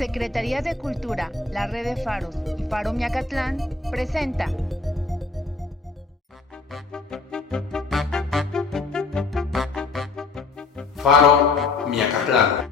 Secretaría de Cultura, la Red de Faros y Faro Miacatlán presenta Faro Miacatlán.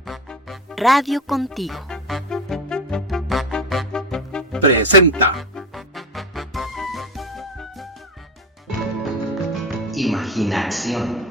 Radio Contigo. Presenta. Imaginación.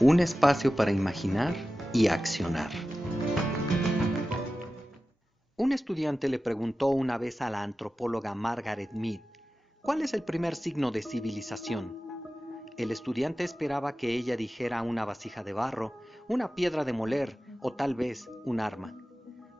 Un espacio para imaginar y accionar. Un estudiante le preguntó una vez a la antropóloga Margaret Mead, ¿cuál es el primer signo de civilización? El estudiante esperaba que ella dijera una vasija de barro, una piedra de moler o tal vez un arma.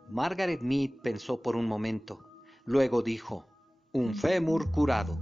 Margaret Mead pensó por un momento. Luego dijo, un fémur curado.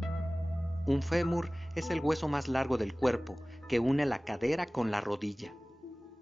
Un fémur es el hueso más largo del cuerpo que une la cadera con la rodilla.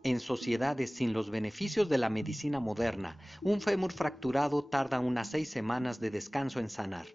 En sociedades sin los beneficios de la medicina moderna, un fémur fracturado tarda unas seis semanas de descanso en sanar.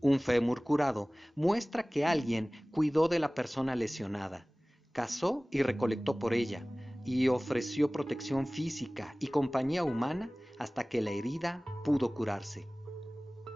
Un fémur curado muestra que alguien cuidó de la persona lesionada, cazó y recolectó por ella, y ofreció protección física y compañía humana hasta que la herida pudo curarse.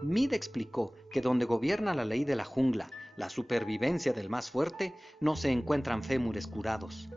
Mead explicó que donde gobierna la ley de la jungla la supervivencia del más fuerte, no se encuentran fémures curados.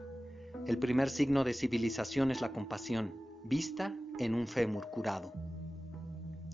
El primer signo de civilización es la compasión, vista en un fémur curado.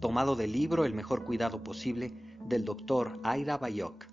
Tomado del libro El mejor cuidado posible del doctor Aira Bayok.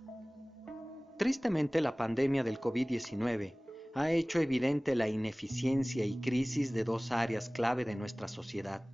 Tristemente la pandemia del COVID-19 ha hecho evidente la ineficiencia y crisis de dos áreas clave de nuestra sociedad,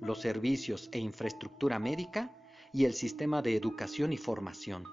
los servicios e infraestructura médica y el sistema de educación y formación.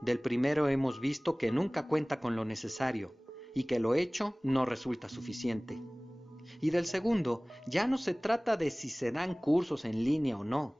Del primero hemos visto que nunca cuenta con lo necesario y que lo hecho no resulta suficiente. Y del segundo, ya no se trata de si se dan cursos en línea o no.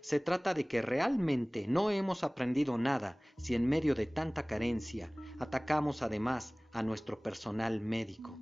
Se trata de que realmente no hemos aprendido nada si en medio de tanta carencia atacamos además a nuestro personal médico.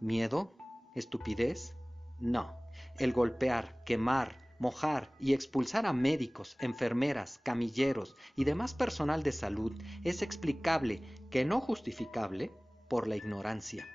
¿Miedo? ¿Estupidez? No. El golpear, quemar, mojar y expulsar a médicos, enfermeras, camilleros y demás personal de salud es explicable, que no justificable, por la ignorancia.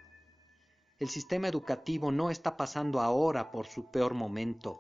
El sistema educativo no está pasando ahora por su peor momento.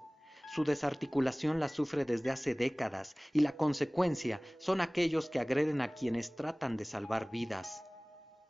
Su desarticulación la sufre desde hace décadas y la consecuencia son aquellos que agreden a quienes tratan de salvar vidas.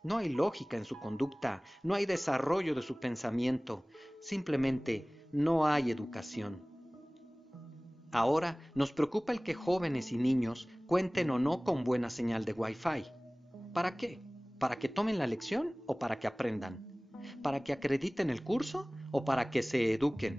No hay lógica en su conducta, no hay desarrollo de su pensamiento, simplemente no hay educación. Ahora nos preocupa el que jóvenes y niños cuenten o no con buena señal de Wi-Fi. ¿Para qué? ¿Para que tomen la lección o para que aprendan? ¿Para que acrediten el curso o para que se eduquen?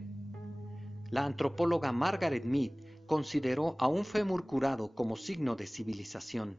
La antropóloga Margaret Mead consideró a un fémur curado como signo de civilización.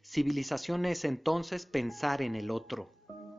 Civilización es entonces pensar en el otro.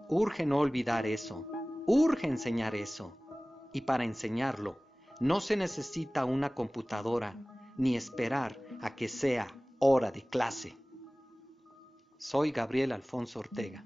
Urge no olvidar eso. Urge enseñar eso. Y para enseñarlo, no se necesita una computadora ni esperar a que sea hora de clase. Soy Gabriel Alfonso Ortega.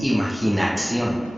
Imaginación.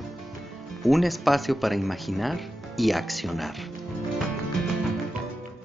Un espacio para imaginar y accionar.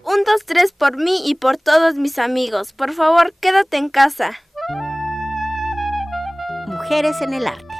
Un, dos, tres por mí y por todos mis amigos. Por favor, quédate en casa. Mujeres en el arte.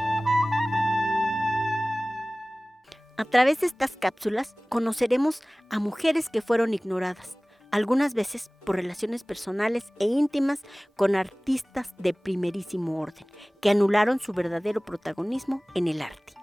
A través de estas cápsulas conoceremos a mujeres que fueron ignoradas, algunas veces por relaciones personales e íntimas con artistas de primerísimo orden, que anularon su verdadero protagonismo en el arte.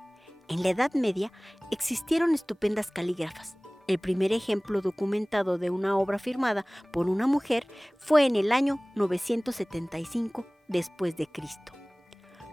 En la Edad Media existieron estupendas calígrafas. El primer ejemplo documentado de una obra firmada por una mujer fue en el año 975 después de Cristo.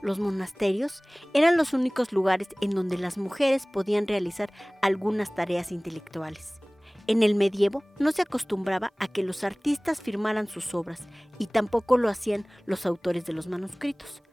Los monasterios eran los únicos lugares en donde las mujeres podían realizar algunas tareas intelectuales. En el medievo no se acostumbraba a que los artistas firmaran sus obras y tampoco lo hacían los autores de los manuscritos.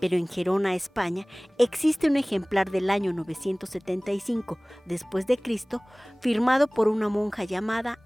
Pero en Gerona, España, existe un ejemplar del año 975 después de Cristo, firmado por una monja llamada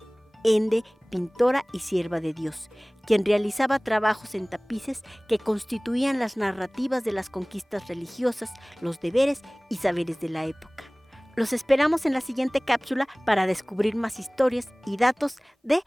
Ende, pintora y sierva de Dios, quien realizaba trabajos en tapices que constituían las narrativas de las conquistas religiosas, los deberes y saberes de la época. Los esperamos en la siguiente cápsula para descubrir más historias y datos de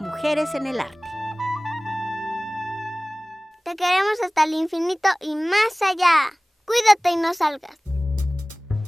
Mujeres en el Arte. Te queremos hasta el infinito y más allá. Cuídate y no salgas.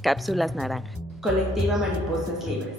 Cápsulas Naranja. Colectiva Mariposas Libres.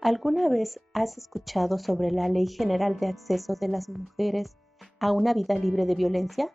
¿Alguna vez has escuchado sobre la Ley General de Acceso de las Mujeres a una vida libre de violencia?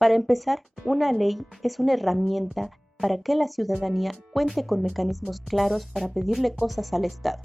Para empezar, una ley es una herramienta para que la ciudadanía cuente con mecanismos claros para pedirle cosas al Estado,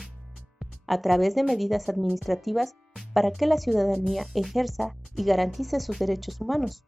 a través de medidas administrativas para que la ciudadanía ejerza y garantice sus derechos humanos.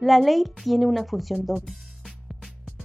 La ley tiene una función doble.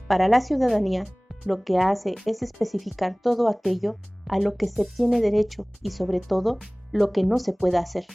Para la ciudadanía, lo que hace es especificar todo aquello a lo que se tiene derecho y sobre todo lo que no se puede hacer.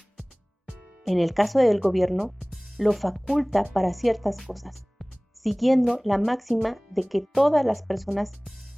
En el caso del gobierno, lo faculta para ciertas cosas, siguiendo la máxima de que todas las personas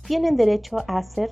tienen derecho a hacer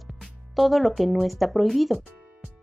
todo lo que no está prohibido.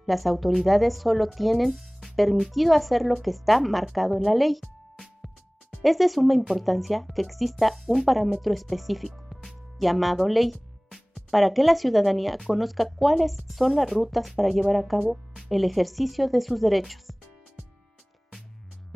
Las autoridades solo tienen permitido hacer lo que está marcado en la ley. Es de suma importancia que exista un parámetro específico llamado ley, para que la ciudadanía conozca cuáles son las rutas para llevar a cabo el ejercicio de sus derechos.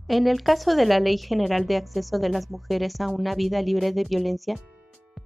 En el caso de la Ley General de Acceso de las Mujeres a una vida libre de violencia,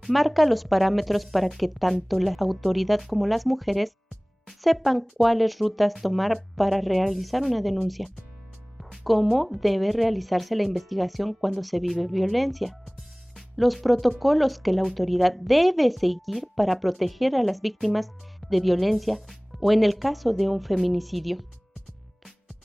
marca los parámetros para que tanto la autoridad como las mujeres sepan cuáles rutas tomar para realizar una denuncia, cómo debe realizarse la investigación cuando se vive violencia, los protocolos que la autoridad debe seguir para proteger a las víctimas de violencia o en el caso de un feminicidio.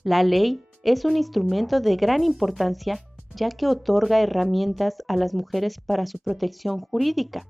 La ley es un instrumento de gran importancia ya que otorga herramientas a las mujeres para su protección jurídica.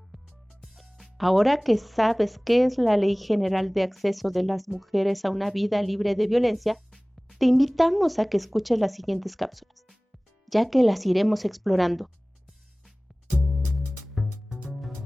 Ahora que sabes qué es la Ley General de Acceso de las Mujeres a una vida libre de violencia, te invitamos a que escuches las siguientes cápsulas, ya que las iremos explorando.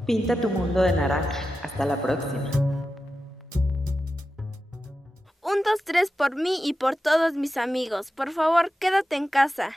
Pinta tu mundo de naranja. Hasta la próxima. Tres por mí y por todos mis amigos. Por favor, quédate en casa.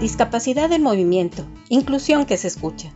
Discapacidad en movimiento. Inclusión que se escucha.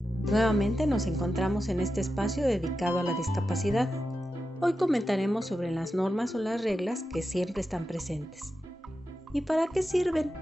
Nuevamente nos encontramos en este espacio dedicado a la discapacidad. Hoy comentaremos sobre las normas o las reglas que siempre están presentes. ¿Y para qué sirven?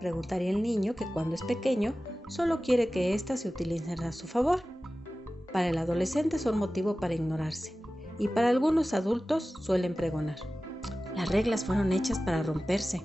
preguntaría el niño que cuando es pequeño solo quiere que éstas se utilicen a su favor. Para el adolescente son motivo para ignorarse y para algunos adultos suelen pregonar. Las reglas fueron hechas para romperse.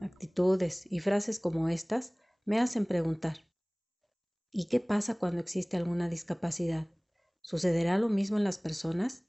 Actitudes y frases como estas me hacen preguntar, ¿y qué pasa cuando existe alguna discapacidad? ¿Sucederá lo mismo en las personas?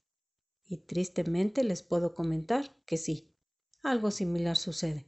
Y tristemente les puedo comentar que sí, algo similar sucede.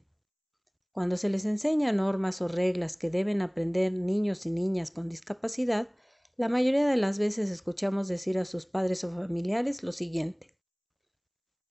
Cuando se les enseña normas o reglas que deben aprender niños y niñas con discapacidad, la mayoría de las veces escuchamos decir a sus padres o familiares lo siguiente.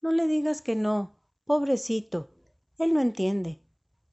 No le digas que no, pobrecito, él no entiende,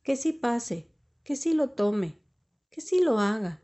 que sí pase, que sí lo tome, que sí lo haga,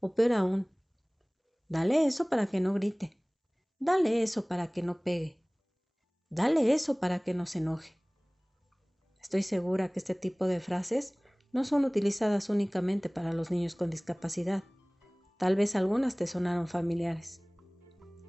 o peor aún, dale eso para que no grite, dale eso para que no pegue, dale eso para que no se enoje. Estoy segura que este tipo de frases no son utilizadas únicamente para los niños con discapacidad. Tal vez algunas te sonaron familiares.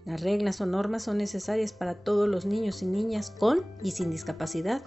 Las reglas o normas son necesarias para todos los niños y niñas con y sin discapacidad,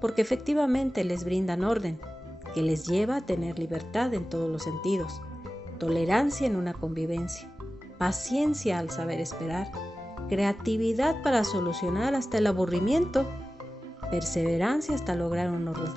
porque efectivamente les brindan orden, que les lleva a tener libertad en todos los sentidos, tolerancia en una convivencia, paciencia al saber esperar, creatividad para solucionar hasta el aburrimiento perseverancia hasta lograr un orden,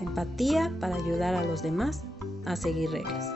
empatía para ayudar a los demás a seguir reglas.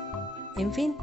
En fin,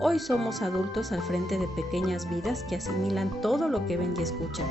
hoy somos adultos al frente de pequeñas vidas que asimilan todo lo que ven y escuchan.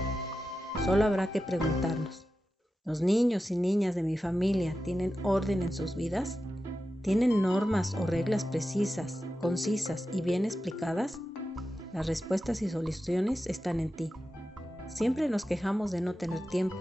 Solo habrá que preguntarnos, ¿los niños y niñas de mi familia tienen orden en sus vidas? ¿Tienen normas o reglas precisas, concisas y bien explicadas? Las respuestas y soluciones están en ti. Siempre nos quejamos de no tener tiempo,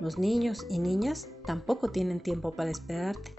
los niños y niñas tampoco tienen tiempo para esperarte.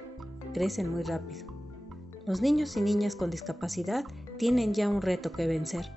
Crecen muy rápido. Los niños y niñas con discapacidad tienen ya un reto que vencer.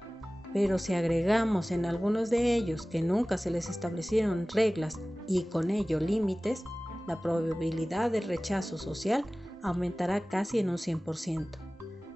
Pero si agregamos en algunos de ellos que nunca se les establecieron reglas y con ello límites, la probabilidad de rechazo social aumentará casi en un 100%.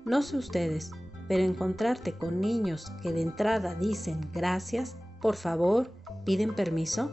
No sé ustedes, pero encontrarte con niños que de entrada dicen gracias, por favor, piden permiso,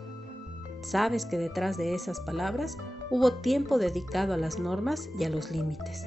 sabes que detrás de esas palabras hubo tiempo dedicado a las normas y a los límites.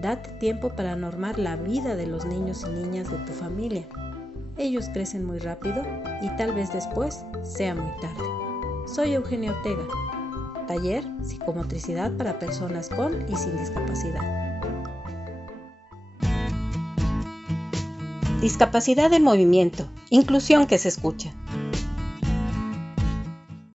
Date tiempo para normar la vida de los niños y niñas de tu familia. Ellos crecen muy rápido y tal vez después sea muy tarde. Soy Eugenia Ortega. Taller Psicomotricidad para personas con y sin discapacidad. Discapacidad de movimiento. Inclusión que se escucha.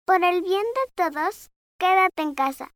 Por el bien de todos, quédate en casa.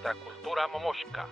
Nuestra cultura momoshka.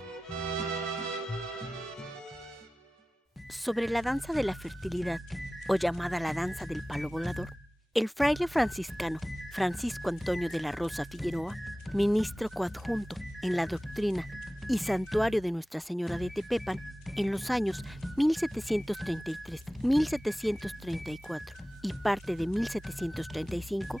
Sobre la danza de la fertilidad, o llamada la danza del palo volador, el fraile franciscano Francisco Antonio de la Rosa Figueroa, ministro coadjunto en la doctrina y santuario de Nuestra Señora de Tepepan en los años 1733-1734 y parte de 1735,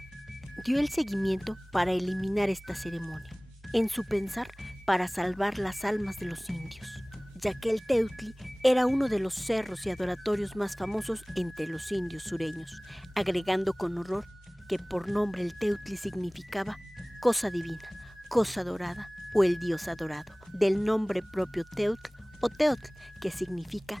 dio el seguimiento para eliminar esta ceremonia, en su pensar para salvar las almas de los indios, ya que el Teutli era uno de los cerros y adoratorios más famosos entre los indios sureños, agregando con horror que por nombre el Teutli significaba cosa divina, cosa dorada o el dios adorado, del nombre propio Teutl o Teotl, que significa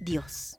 Dios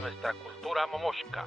nuestra cultura momoshka.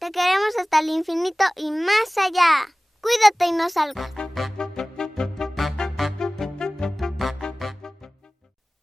Te queremos hasta el infinito y más allá. Cuídate y no salgas.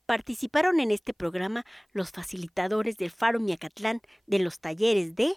Participaron en este programa los facilitadores del Faro Miacatlán de los talleres de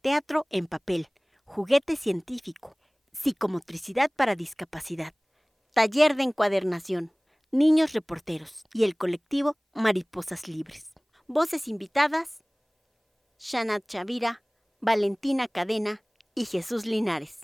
Teatro en papel, Juguete científico, Psicomotricidad para discapacidad, Taller de encuadernación, Niños Reporteros y el colectivo Mariposas Libres. Voces invitadas, Shanat Chavira, Valentina Cadena y Jesús Linares.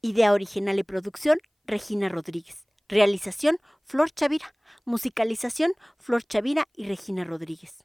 Idea original y producción, Regina Rodríguez. Realización, Flor Chavira. Musicalización, Flor Chavira y Regina Rodríguez.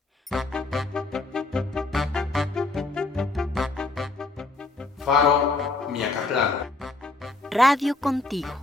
Faro Miacatlán. Radio contigo.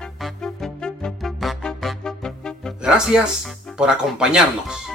Gracias por acompañarnos.